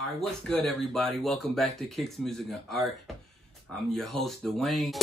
All right, what's good, everybody? Welcome back to Kicks Music and Art. I'm your host, Dwayne.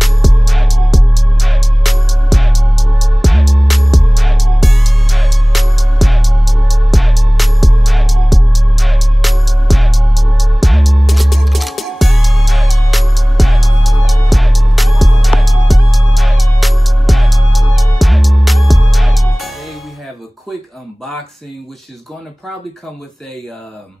Unboxing, which is going to probably come with a um,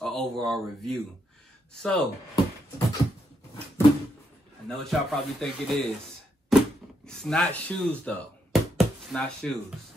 a overall review. So, I know what y'all probably think it is. It's not shoes though. It's not shoes.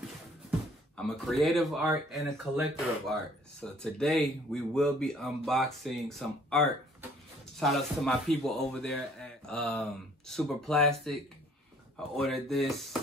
I'm a creative art and a collector of art. So today we will be unboxing some art. Shout outs to my people over there at um, Super Plastic. I ordered this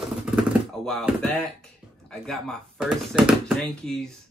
a while back. I got my first set of Jankies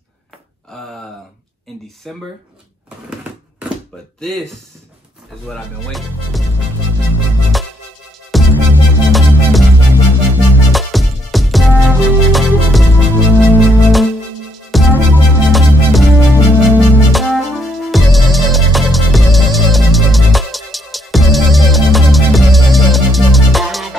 uh, in December. But this is what I've been waiting for.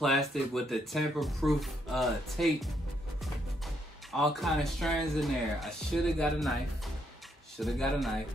Plastic with the tamper-proof uh, tape. All kind of strands in there. I should have got a knife. Should have got a knife.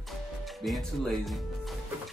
Being too lazy.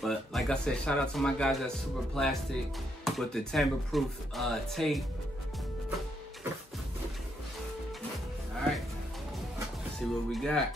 But like I said, shout out to my guys at Super Plastic with the tamper-proof uh, tape. All right, let's see what we got.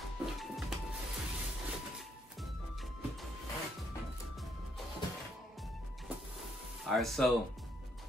All right, so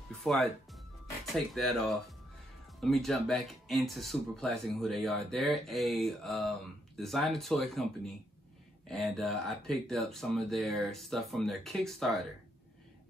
before I take that off, let me jump back into Super Plastic and who they are. They're a um, designer toy company, and uh, I picked up some of their stuff from their Kickstarter.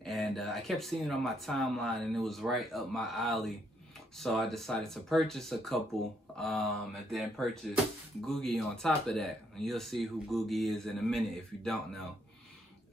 And uh, I kept seeing it on my timeline, and it was right up my alley. So I decided to purchase a couple, um, and then purchase Googie on top of that. And you'll see who Googie is in a minute if you don't know.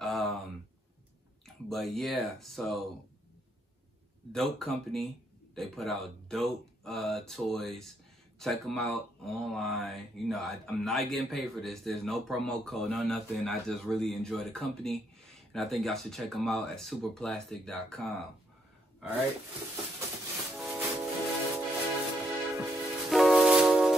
Um, but yeah, so dope company. They put out dope uh, toys. Check them out online. You know, I, I'm not getting paid for this. There's no promo code, no nothing. I just really enjoy the company. And I think y'all should check them out at superplastic.com. All right.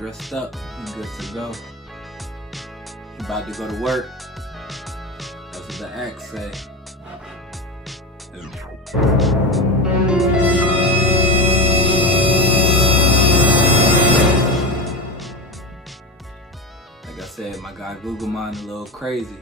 Dressed up. He good to go. About to go to work. That's what the act say. Like I said, my guy Guggimon a little crazy.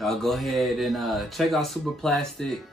Y'all go ahead and uh, check out Super Plastic.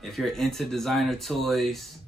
If you're into designer toys,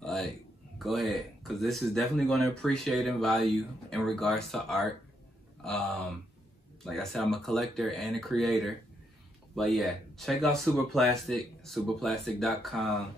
like go ahead because this is definitely going to appreciate in value in regards to art um like i said i'm a collector and a creator But yeah, check out Superplastic, superplastic.com.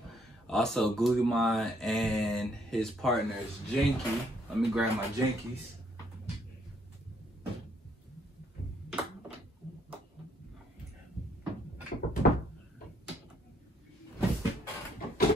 Also, Guggimon and his partners, Janky. Let me grab my Jankies.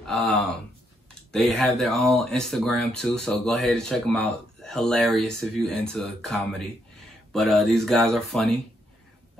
Um, they have their own Instagram too, so go ahead and check them out. Hilarious if you into comedy. But uh, these guys are funny.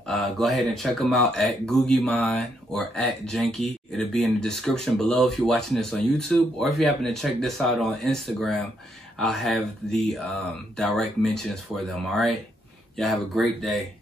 Uh, go ahead and check them out at Guggimon or at Janky. It'll be in the description below if you're watching this on YouTube or if you happen to check this out on Instagram. I'll have the um, direct mentions for them. All right. Y'all have a great day.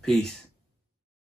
Peace.